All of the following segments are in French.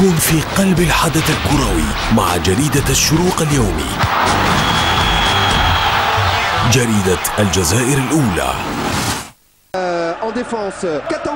كون في قلب الحدث الكروي مع جريدة الشروق اليومي جريدة الجزائر الأولى défense.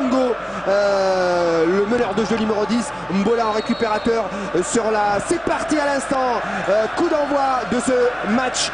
Katango, euh, le meneur de jeu numéro 10. Mbola en récupérateur euh, sur la. C'est parti à l'instant. Euh, coup d'envoi de ce match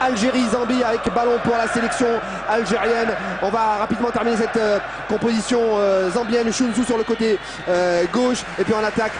Algérie-Zambie avec ballon pour la sélection algérienne. On va rapidement terminer cette composition zambienne. Shunzu sur le côté gauche. Et puis en attaque,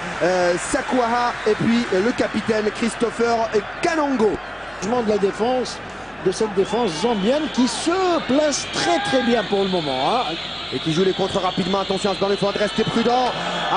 Sakwaha. Et puis le capitaine Christopher Kanango. de la défense, de cette défense zambienne qui se place très très bien pour le moment. hein. Et qui joue les contres rapidement. Attention à ce il faut rester prudent.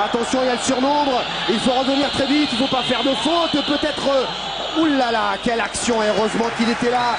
Attention, il y a le surnombre. Il faut revenir très vite. Il ne faut pas faire de faute. Peut-être. euh, Oulala, quelle action. Heureusement qu'il était là.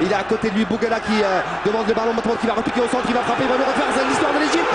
Il est à côté de lui, Bougala qui euh, demande le ballon. Maintenant qui va repiquer au centre, il va frapper, il va nous refaire c'est l'histoire de l'Égypte.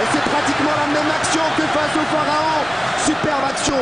Et c'est pratiquement la même action que face au Pharaon. Superbe action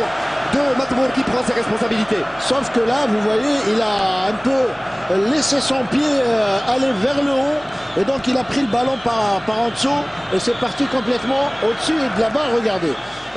de qui prend ses responsabilités. Sauf que là, vous voyez, il a un peu laissé son pied euh, aller vers le haut. Et donc il a pris le ballon par, par en dessous et c'est parti complètement au-dessus et de là-bas, regardez.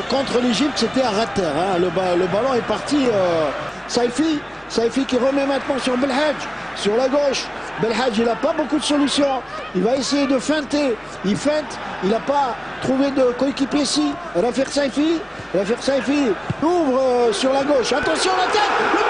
Contre l'Égypte, c'était à terre. hein. Le ballon est parti. Euh, Saifi, Saifi qui remet maintenant sur Belhadj, sur la gauche. Belhadj, il n'a pas beaucoup de solutions. Il va essayer de feinter. Il feinte. Il n'a pas trouvé de coéquipier ici. Rafir Saifi. Rafir Saifi ouvre euh, sur la gauche. Attention, la tête Le but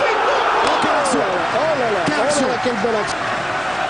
Oh, quelle action Oh là là, Quelle oh là action là, quelle belle action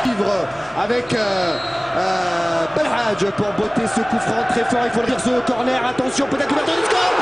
Vivre avec euh, euh, Belhadj pour botter ce coup franc très fort. Il faut le dire ce corner. Attention, peut-être qu'il va score.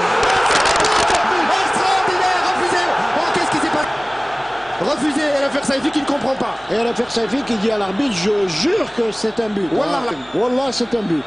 Extraordinaire, refusé. Oh, qu'est-ce qui s'est passé? Refusé et l'affaire Saifi qui ne comprend pas. Et Rafir Saifi qui dit à l'arbitre, je jure que c'est un but. Wallah. Wallah, c'est un but.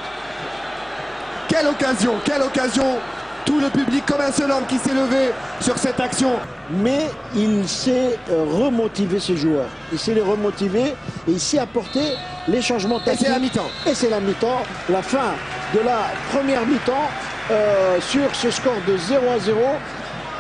Quelle occasion, quelle occasion. Tout le public comme un seul homme qui s'est levé sur cette action. mais il sait euh, remotiver ses joueurs. Il sait les remotiver et il sait apporter les changements Et tactiques. c'est la mi-temps. Et c'est la mi-temps, la fin de la première mi-temps euh, sur ce score de 0 à 0.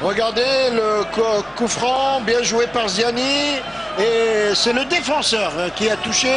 Regardez le co- coup franc, bien joué par Ziani. Et c'est le défenseur hein, qui a touché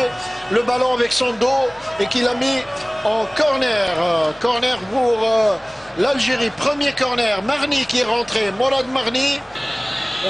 le ballon avec son dos et qui l'a mis en corner. Euh, corner pour euh, l'Algérie. Premier corner. Marni qui est rentré. Morad Marni.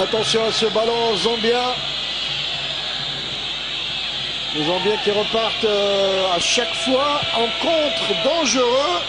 Attention à ce ballon zambien. Les Zambiens qui repartent euh, à chaque fois en contre dangereux.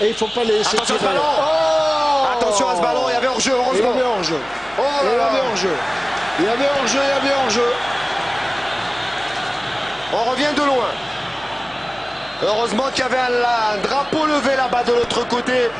Et il ne faut pas les laisser Attention à ce ballon. Oh Attention à ce ballon, il y avait hors-jeu, Il y heureusement. avait hors-jeu. Oh Il y avait hors-jeu. Il y avait hors-jeu, il y avait hors-jeu. On revient de loin. Heureusement qu'il y avait un, drapeau levé là-bas de l'autre côté.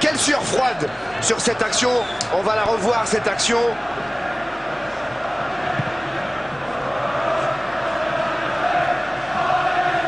Quelle sueur froide sur cette action. On va la revoir, cette action.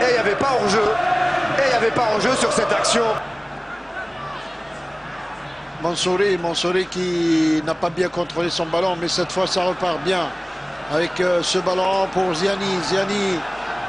Et il n'y avait pas hors-jeu. Et il n'y avait pas hors-jeu sur cette action. Mansouri, Mansouri qui n'a pas bien contrôlé son ballon, mais cette fois ça repart bien avec euh, ce ballon pour Ziani. Ziani,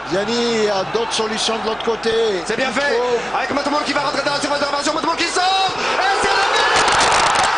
Ziani a d'autres solutions de l'autre côté. C'est bien fait. Avec Matamoul qui va rentrer dans la surface réparation. Matamoul qui sort. Et c'est le but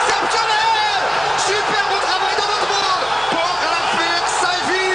Exceptionnel Superbe travail de Matamoul pour Rafik Saifi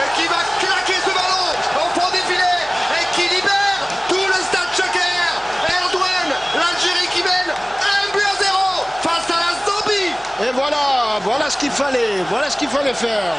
et qui va claquer ce ballon au fond des filets et qui libère tout le stade Choker. Erdogan, l'Algérie qui mène 1 but à 0 face à la Zambie. Et voilà, voilà ce qu'il fallait, voilà ce qu'il fallait faire.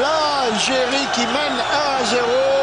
L'Algérie qui mène 1 à 0.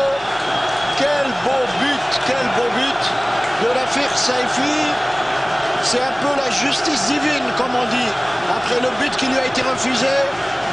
Quel beau but, quel beau but de Rafir Saifi. C'est un peu la justice divine, comme on dit, après le but qui lui a été refusé.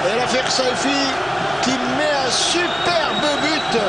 Et Rafir Saifi qui met un superbe but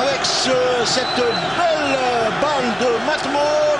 avec ce- cette belle balle de Matmour,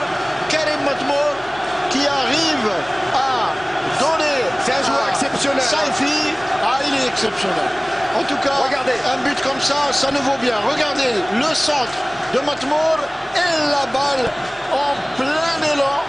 Karim Matmour, qui arrive à donner C'est un joueur exceptionnel. Saifi, ah, il est exceptionnel. En tout cas, Regardez. un but comme ça, ça ne vaut bien. Regardez le centre de Matmour et la balle en plein élan.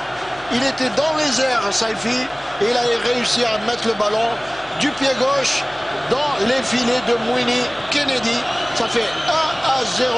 Il était dans les airs, Saifi, et il a réussi à mettre le ballon du pied gauche dans les filets de Mouini Kennedy. Ça fait 1 à 0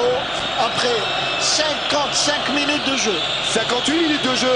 après 55 minutes de jeu. 58 minutes de jeu.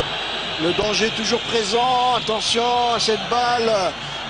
Le danger est toujours présent. Attention à cette balle.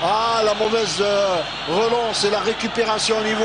Ah, la mauvaise euh, relance et la récupération au niveau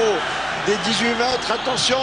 des 18 mètres. Attention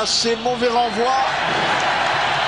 à ces mauvais renvois.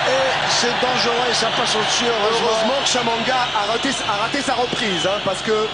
Et c'est dangereux et ça passe au-dessus, heureusement. Heureusement que Chamanga a raté, a raté sa reprise, hein, parce que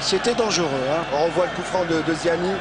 C'était dangereux. hein. on voit le coup franc de, de Ziani.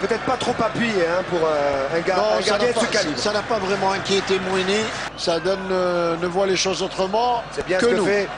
Peut-être pas trop appuyé hein, pour euh, un, ga- Non, un ça gardien n'a de ce pas- calibre. ça n'a pas vraiment inquiété Mouini. Ça donne, euh, ne voit les choses autrement C'est bien que ce que nous. fait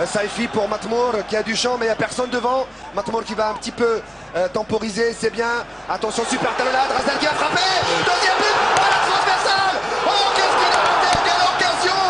euh, Saifi pour Matmour qui a du champ mais il n'y a personne devant. Matmour qui va un petit peu euh, temporiser, c'est bien. Attention, super talonnade, Razel qui va frapper. Deuxième but, à la transversale. Oh, qu'est-ce qu'il a raté Quelle occasion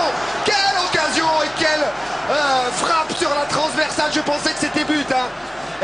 Quelle occasion et quelle euh, frappe sur la transversale. Je pensais que c'était but. hein.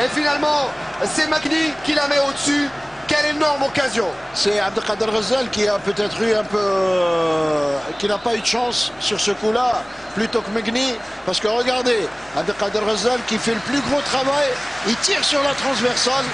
Et finalement, c'est Magni qui la met au-dessus. Quelle énorme occasion C'est Abdelkader Ghazal qui a peut-être eu un peu. euh, qui n'a pas eu de chance sur ce coup-là, plutôt que Megni. Parce que regardez, Abdelkader Ghazal qui fait le plus gros travail, il tire sur la transversale.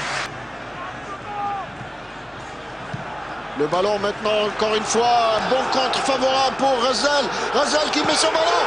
Le ballon maintenant, encore une fois, un bon contre favorable pour Ghazal. Ghazal qui met son ballon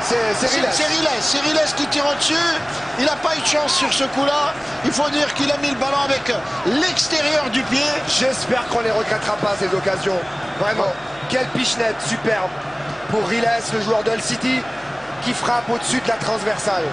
C'est Riles, c'est Riles qui tire au-dessus. Il n'a pas eu de chance sur ce coup-là. Il faut dire qu'il a mis le ballon avec l'extérieur du pied. J'espère qu'on les regrettera pas ces occasions. Vraiment, quelle pichenette superbe pour Riles, le joueur de Hull City, qui frappe au-dessus de la transversale.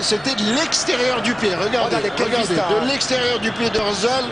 C'était de l'extérieur du pied. Regardez, Regardez, regardez, de l'extérieur du pied de Rizal.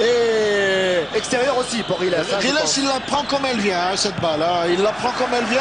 Et Extérieur aussi pour Riles. hein, pense. il la prend comme elle vient, hein, cette balle. hein. Il la prend comme elle vient.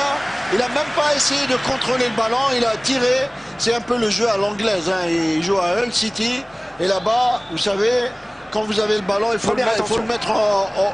Il n'a même pas essayé de contrôler le ballon. Il a tiré. C'est un peu le jeu à l'anglaise. hein. Il joue à Hull City. Et là-bas, vous savez, quand vous avez le ballon, il faut, le, mettre- il faut le mettre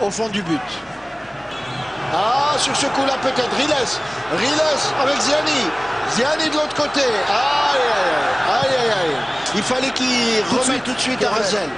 au fond du but. Ah, sur ce coup-là, peut-être. Riles. Riles avec Ziani. Ziani de l'autre côté. Aïe, aïe, aïe. Aïe, aïe. Il fallait qu'il remette tout de suite à. Razel.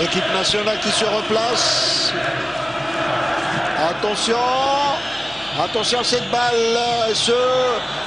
L'équipe nationale qui se replace. Attention. Attention à cette balle. Ce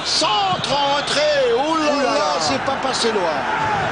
centre en entrée. Ouh là Ouh là là, là. c'est pas passé loin.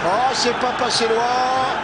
Oh, c'est pas passé loin.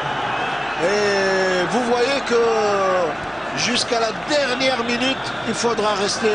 Et vous voyez que jusqu'à la dernière minute, il faudra rester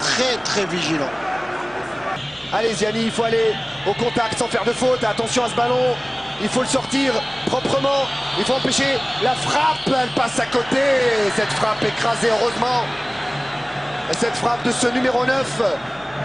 très très vigilant. Allez Ziani, il faut aller au contact sans faire de faute. Attention à ce ballon. Il faut le sortir proprement. Il faut empêcher la frappe. Elle passe à côté. Cette frappe écrasée, heureusement. Et cette frappe de ce numéro 9,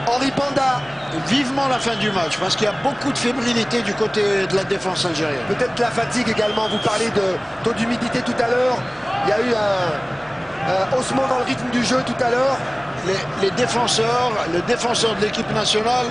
Henri Panda. Vivement la fin du match parce qu'il y a beaucoup de fébrilité du côté de la défense algérienne. Peut-être la fatigue également. Vous parlez de taux d'humidité tout à l'heure. Il y a eu un, un haussement dans le rythme du jeu tout à l'heure. Les, les défenseurs, le défenseur de l'équipe nationale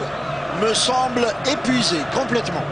me semble épuisé complètement.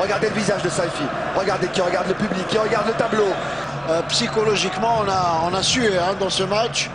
Regardez le visage de Saifi. Regardez qui regarde le public, qui regarde le tableau. Euh, psychologiquement, on a, on a su hein, dans ce match,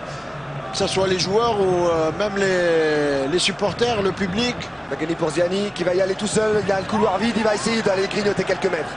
que ce soit les joueurs ou euh, même les, les supporters, le public, Il va gagner pour Ziani qui va y aller tout seul. Il y a le couloir vide. Il va essayer d'aller grignoter quelques mètres.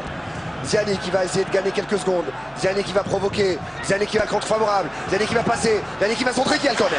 Ziani qui va essayer de gagner quelques secondes. Ziani qui va provoquer. Ziani qui va contre favorable. Ziani qui va passer. Ziani qui va centrer qui a le corner.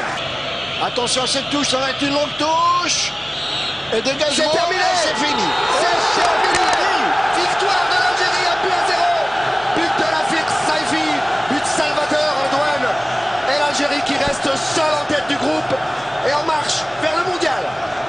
Attention à cette touche, ça va être une longue touche. Et dégagement, C'est terminé. c'est fini. C'est terminé. Reste seule en tête du groupe. Et en marche vers le mondial.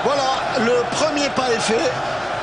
Voilà, le premier pas est fait.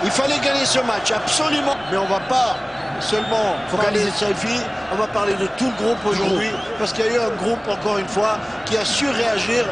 Il fallait gagner ce match, absolument. Mais on va pas seulement parler de Saifi, on va parler de tout le groupe aujourd'hui. Parce qu'il y a eu un groupe, encore une fois, qui a su réagir.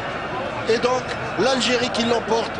Et donc, l'Algérie qui l'emporte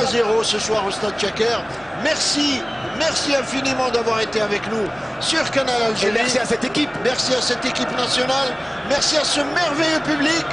1 à 0 ce soir au Stade Tchaker. Merci, merci infiniment d'avoir été avec nous sur Canal Et Algérie. merci à cette équipe. Merci à cette équipe nationale. Merci à ce merveilleux public.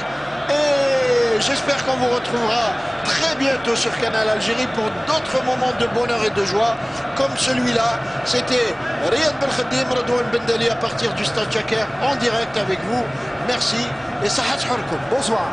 Et j'espère qu'on vous retrouvera très bientôt sur Canal Algérie pour d'autres moments de bonheur et de joie comme celui-là. C'était Riyad Belkhadim, Radouane Bendali à partir du Stade Tchaker en direct avec vous. Merci et Sahat Harkoum. Bonsoir.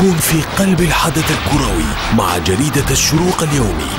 كون في قلب الحدث الكروي مع جريدة الشروق اليومي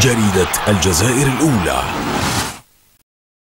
جريدة الجزائر الأولى